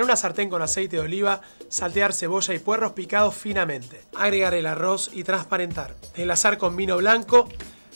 En una sartén con aceite de oliva, saltear cebolla y puerros picados finamente. Agregar el arroz y transparentar. Enlazar con vino blanco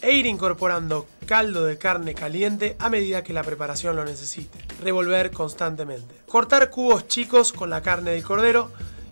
e ir incorporando caldo de carne caliente a medida que la preparación lo necesite. Revolver constantemente. Cortar cubos chicos con la carne del cordero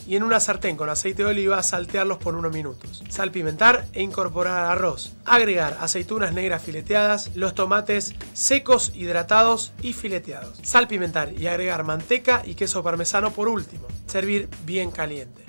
y en una sartén con aceite de oliva saltearlos por unos minutos. Salpimentar e incorporar al arroz. Agregar aceitunas negras fileteadas, los tomates secos, hidratados y fileteados. Salpimentar y agregar manteca y queso parmesano por último. Servir bien caliente.